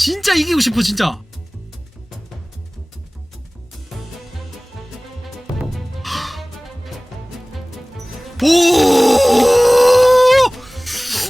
진짜 이기고 싶어 진짜. 오!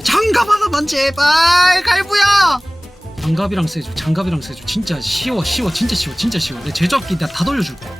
장갑 하나만 제발 갈부야! 장갑이랑 세줘 장갑이랑 세줘. 진짜 쉬워 쉬워 진짜 쉬워 진짜 쉬워. 내 제조합기 내가 다 돌려줄게. Nope.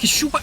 뒤집기 슈발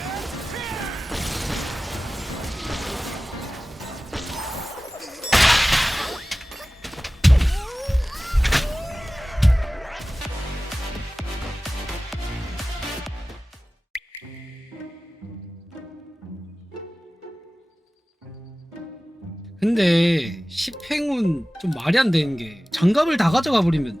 근데 10행운 좀 말이 안 되는 게 장갑을 다 가져가 버리면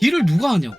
딜을 누가 하냐고.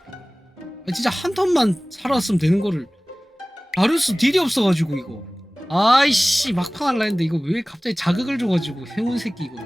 아, 진짜 한 턴만 살았으면 되는 거를 아르스 딜이 없어가지고 이거. 아이씨 막판 할라 했는데 이거 왜 갑자기 자극을 줘가지고 행운 새끼 이거.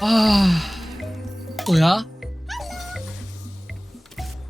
아 뭐야?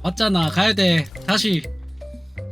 맞잖아. 가야돼. 다시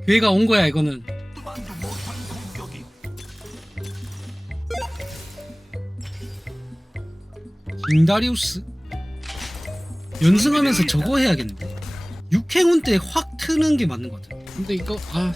기회가 온 거야 이거는. 빙다리우스? 연승하면서 저거 해야겠는데. 육행운 때 확 트는 게 맞는 것 같아 근데 이거 아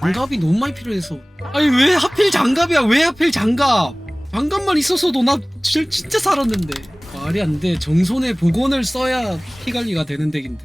장갑이 너무 많이 필요해서. 아니 왜 하필 장갑이야? 왜 하필 장갑? 장갑만 있었어도 나 진- 진짜 살았는데. 말이 안돼. 정손의 복원을 써야 피 관리가 되는 덱인데.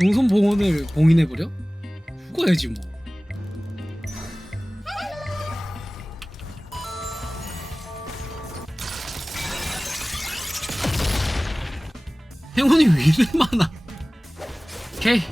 정손 복원을 봉인해버려? 죽어야지 뭐. 행운이 왜 이래 많아? 오케이.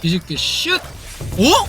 뒤집게 슛! 어?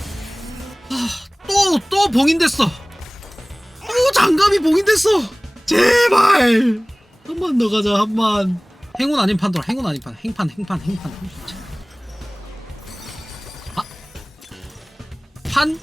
아, 또, 또 봉인됐어. 또 장갑이 봉인됐어. 제발 한 번 더 가자 한번 행운 아닌 판도라 행운 아닌 판 행판 행판 행판 아? 판?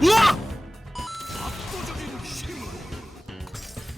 우와!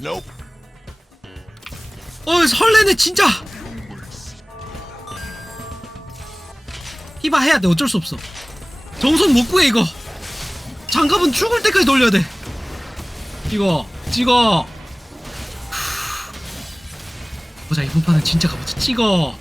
Nope. 어 설레네 진짜 히바 해야 돼 어쩔 수 없어 정선 못 구해 이거 장갑은 죽을 때까지 돌려야 돼 찍어 찍어. 후. 보자 이번 판은 진짜 가보자. 찍어.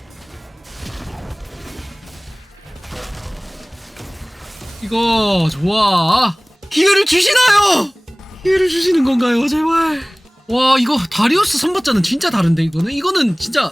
이거 좋아. 기회를 주시나요? 기회를 주시는 건가요 제발? 와 이거 다리우스 선발자는 진짜 다른데 이거는? 이거는 진짜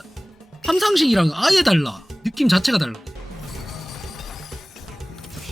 함상식이랑 아예 달라. 느낌 자체가 달라.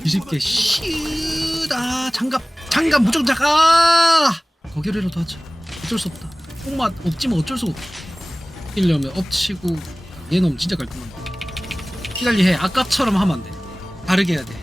20개. 슈다 장갑. 장갑 무조건 장아 거기라도 하자. 어쩔 수 없다. 뽕맛 없지만 어쩔 수 없다 이려면 엎치고 얘 놈 진짜 깔끔한데 피달리 해. 아까처럼 하면 안돼. 다르게 해야 돼.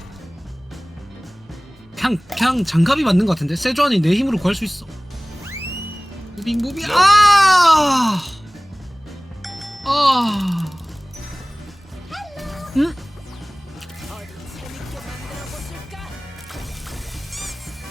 그냥 그냥 장갑이 맞는 것 같은데? 세주안이 내 힘으로 구할 수 있어. 무빙 무빙. 아! 아! 응?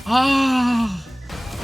아!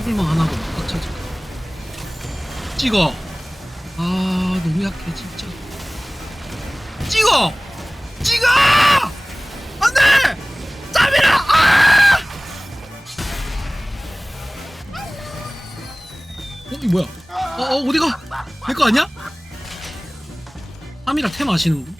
해볼만 안 하고 꽉 차져 찍어 아 너무 약해 진짜 찍어 찍어 안돼 짬이라 아! 어, 이 뭐야? 어, 어 어디가? 내 거 아니야? 3이라 템 아시는 분?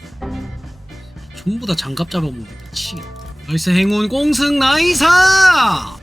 전부 다 장갑 잡아먹는 미치겠다. 나이스 행운 공승 나이사!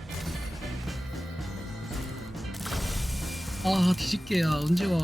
아 뒤집게야 언제 와?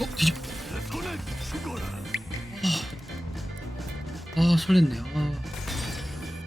어 뒤집. 아, 아 설렜네. 아.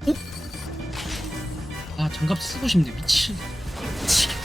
어? 아 장갑 쓰고 싶네 미친 미치겠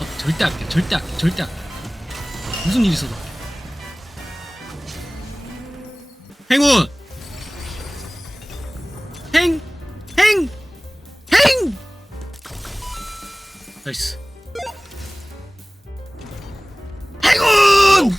어, 절대 할게 절대 할게 절대 할게 무슨 일 있어도 행운 행! 행! 행! 나이스 행운!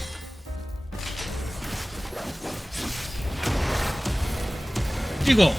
어?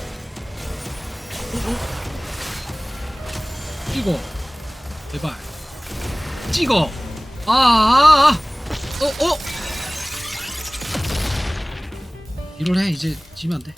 찍어 제발 찍어 아아아 어 어? 이럴해 이제 지면 안돼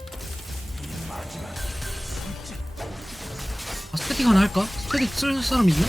아 스태틱 하나 할까? 스태틱 쓸 사람 있나?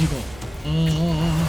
이거 어어어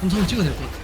함성을 찍어야 될 것 같아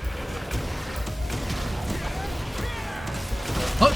어?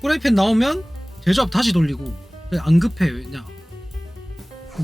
프라이팬 나오면 제조합 다시 돌리고 안 급해 왜냐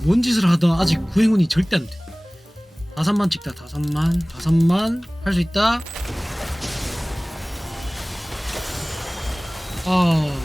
뭔 짓을 하든 아직 구행운이 절대 안 돼 다섯만 찍다 다섯만 다섯만 할 수 있다. 아.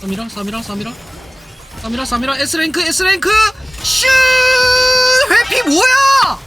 쌈이랑 쌈이랑 쌈이랑? 쌈이랑 쌈이랑? S랭크 S랭크! 슈 회피 뭐야?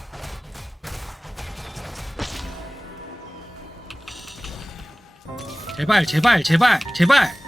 제발 제발 제발 제발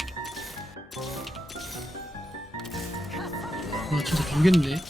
죽겠네.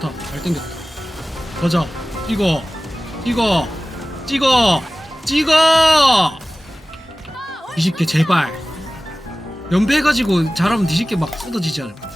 좋다 잘 땡겼다. 가자. 찍어. 찍어. 찍어. 찍어! 뒤집게 제발. 연배해가지고 잘하면 뒤집게 막 쏟아지지 않을까.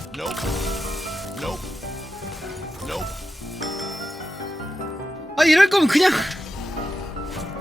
아 이럴 거면 그냥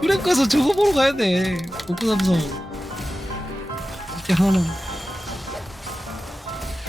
그랩 가서 저거 보러 가야 돼 복구 삼성 이렇게 하나만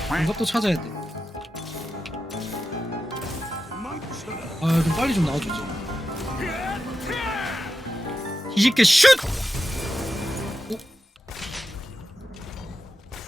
장갑도 찾아야 돼 아, 좀 빨리 좀 나와주지. 뒤집게 슛! 어?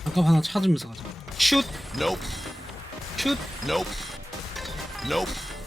잠깐 하나 찾으면서 가자. 슛! 슛!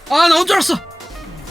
아, 나온 줄 알았어!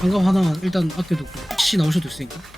장갑 하나 일단 아껴두고 혹시 나올 수도 있으니까.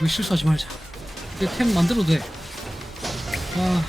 우리 실수하지 말자. 템 만들어도 돼. 아.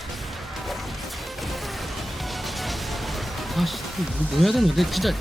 아씨, 뭐, 뭐 해야 되는 건데? 진짜,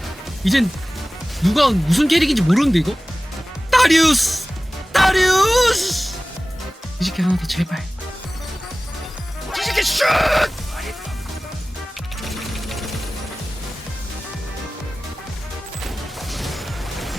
이젠 누가 무슨 캐릭인지 모르는데, 이거? 다리우스! 다리우스! 뒤집게 하나 더, 제발. 뒤집게 슛!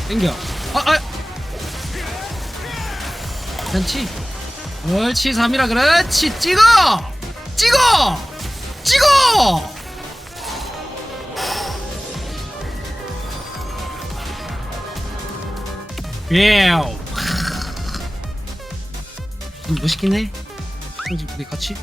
땡겨. 아, 아! 괜찮지? 옳지, 3이라 그렇지! 찍어! 찍어! 찍어! 예우. 좀 멋있긴 해. 우리 같이.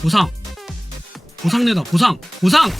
보상. 보상 내다, 보상! 보상!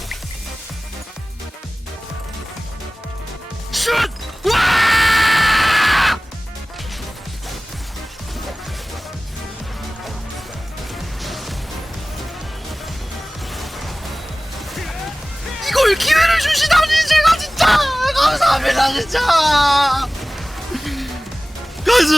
슛!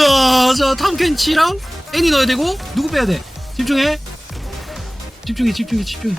자 자 탐켄치랑 애니 넣어야 되고 누구 빼야 돼? 집중해. 집중해 집중해 집중해.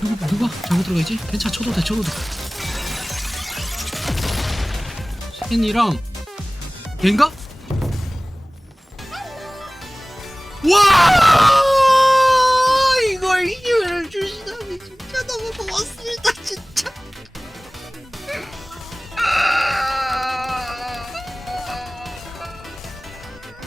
누구 누가 잘못 들어가야지? 괜찮아 쳐도 돼 쳐도 돼. 팬이랑 걔인가? 와! 이걸 기회를 주시다니 진짜 너무 고맙습니다 진짜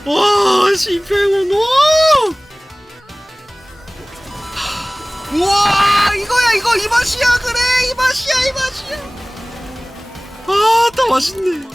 와 시팽은 와! 와 이거야 이거 이 맛이야 그래 이 맛이야 이 맛이야 아, 다 맛있네.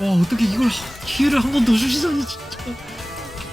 와, 어떻게 이걸 하- 기회를 한 번 더 주시다니 진짜. 어,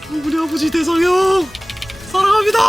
우리 아버지 대성형 사랑합니다.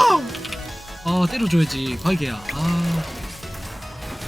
아, 때려줘야지 과이게야. 아,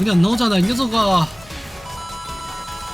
안 나오잖아 이 녀석아. 어,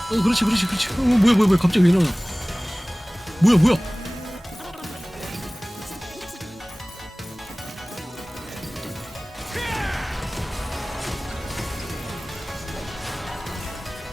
그렇지, 그렇지, 그렇지. 어, 뭐야, 뭐야, 뭐야, 갑자기 왜 나와? 뭐야, 뭐야?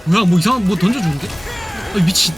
뭐야 뭐 이상한 뭐 던져주는데? 아 미친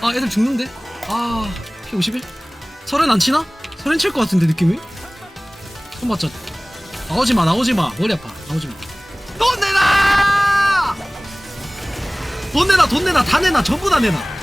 아 애들 죽는데? 아 P51? 설엔 안 치나? 설엔 칠것 같은데 느낌이? 손 맞자 나오지마 나오지마 머리 아파 나오지마 돈 내놔! 돈 내놔 돈 내놔 다 내놔 전부 다 내놔!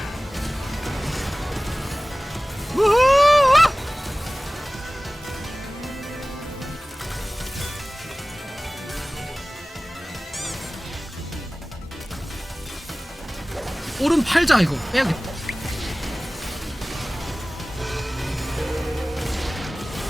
오른 팔자 이거. 빼야겠다.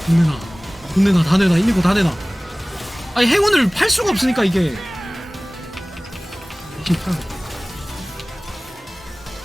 돈 내놔 돈 내놔 다 내놔 있는 거다 내놔 아니 행운을 팔 수가 없으니까 이게.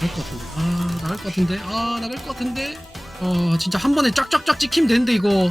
나갈 것 같은데. 아 나갈 것 같은데. 아 나갈 것 같은데 아 진짜 한 번에 쫙쫙쫙 찍히면 되는데 이거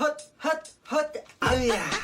헛, 헛, 헛, 아우야.